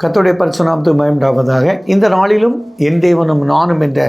கர்த்தருடைய பரிசுநாமத்து மயம்டாவதாக இந்த நாளிலும் என் தேவனும் நானும் என்ற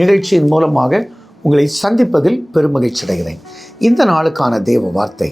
நிகழ்ச்சியின் மூலமாக உங்களை சந்திப்பதில் பெருமகிழ்ச்சி அடைகிறேன். இந்த நாளுக்கான தேவ வார்த்தை.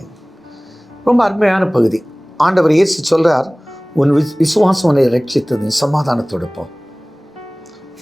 ரொம்ப அருமையான பகுதி. ஆண்டவர் இயேசு சொல்கிறார் உன் விஸ் விசுவாசம் உன்னை ரட்சித்தது சமாதானத்தோடு போ.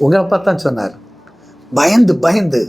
உங்களை பார்த்தான் சொன்னார் பயந்து பயந்து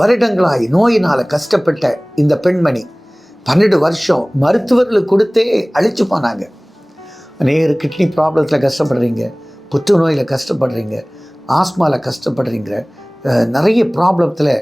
வருடங்களாய் நோயினால் கஷ்டப்பட்ட இந்த பெண்மணி பன்னெண்டு வருஷம் மருத்துவர்களுக்கு கொடுத்தே அழிச்சு போனாங்க. அநேகர் கிட்னி ப்ராப்ளத்தில் கஷ்டப்படுறீங்க புற்றுநோயில் கஷ்டப்படுறீங்க ஆஸ்மாவில் கஷ்டப்படுறீங்க நிறைய ப்ராப்ளத்தில்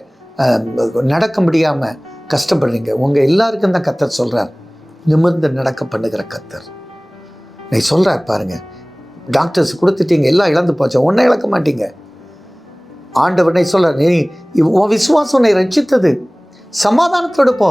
நடக்க முடியாமல் கஷ்டப்படுறீங்க. உங்கள் எல்லாருக்கும் தான் கத்தர் சொல்கிறார் நிமிர்ந்து நடக்க பண்ணுகிற கத்தர். நீ சொல்கிறார் பாருங்கள் டாக்டர்ஸ் கொடுத்துட்டீங்க எல்லாம் இழந்து போச்சு. ஒன்றை இழக்க மாட்டீங்க. ஆண்டவனை சொல்கிறார் நீ உன் விசுவாசம் உன்னை ரட்சித்தது. சமாதானத்தோடு போ.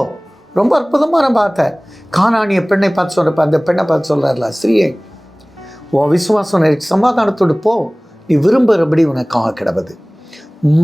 ரொம்ப அற்புதமாக நான் பார்த்தேன். காணானிய பெண்ணை பார்த்து சொல்கிறப்ப அந்த பெண்ணை பார்த்து சொல்கிறார்ல ஸ்ரீயை உன் விசுவாசம் சமாதானத்தோடு போ. நீ விரும்புகிறபடி உனக்காக கிடவது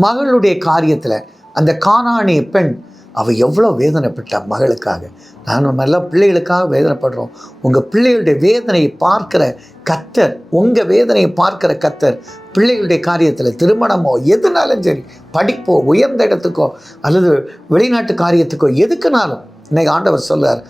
மகளுடைய காரியத்தில் அந்த காணானிய பெண் அவள் எவ்வளோ வேதனைப்பட்டா மகளுக்காக. நான் நம்ம எல்லாம் பிள்ளைகளுக்காக வேதனைப்படுறோம். உங்கள் பிள்ளைகளுடைய வேதனையை பார்க்கிற கத்தர் உங்கள் வேதனையை பார்க்கிற கத்தர் பிள்ளைகளுடைய காரியத்தில் திருமணமோ எதுனாலும் சரி படிப்போ உயர்ந்த இடத்துக்கோ அல்லது வெளிநாட்டு காரியத்துக்கோ எதுக்குனாலும் இன்னைக்கு ஆண்டவர் சொல்றார்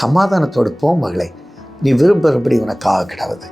சமாதானத்தோடு போ மகளே நீ விரும்புகிறபடி உனக்காக கிடாது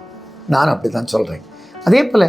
நான் அப்படி தான் சொல்கிறேன் அதே போல்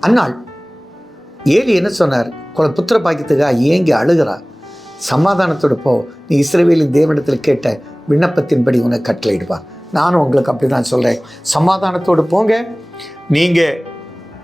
அன்னாள் ஏலி என்ன சொன்னார்? குல புத்திர பாக்கியத்துக்காக ஏங்கி அழுகிறார் சமாதானத்தோடு போ. நீ இஸ்ரேவேலின் தேவனிடத்தில் கேட்ட விண்ணப்பத்தின்படி உனக்கு கட்டளையிடுவார் நானும் உங்களுக்கு அப்படி தான் சொல்கிறேன் சமாதானத்தோடு போங்க. நீங்கள்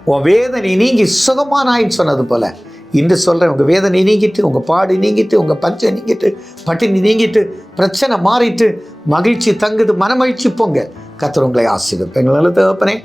உன் வேதனை நீங்கி சுகமானாயின்னு சொன்னது போல் இன்று சொல்கிறேன் உங்கள் வேதனை நீங்கிட்டு உங்கள் பாடு நீங்கிட்டு உங்கள் பஞ்சம் நீங்கிட்டு பட்டினி நீங்கிட்டு பிரச்சனை மாறிட்டு மகிழ்ச்சி தங்குது மனமகிழ்ச்சி போங்க. கத்தர் உங்களை ஆசீர்வப்பேன் நல்ல தகப்பனே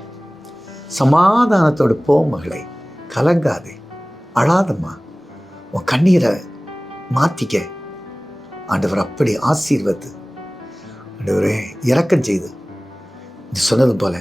சமாதானத்தோடு போ மகளை கலங்காதே அழாதம்மா. உன் கண்ணீரை மாற்றிக்க ஆண்டவர் அப்படி ஆசீர்வத்து. ஆண்டவரே இறக்கம் செய்து. சொன்னது போல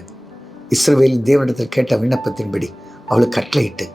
இஸ்ரவேலின் தேவனிடத்தில் கேட்ட விண்ணப்பத்தின்படி அவளுக்கு கட்டளையிட்டு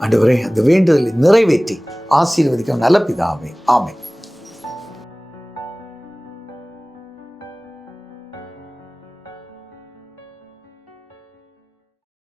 ஆண்டவரே அந்த வேண்டுதலை நிறைவேற்றி ஆசீர்வதிக்கும் நல்ல பிதாவே. ஆமென்.